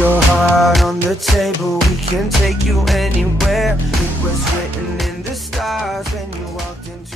your heart on the table, we can take you anywhere. It was written in the stars when you walked into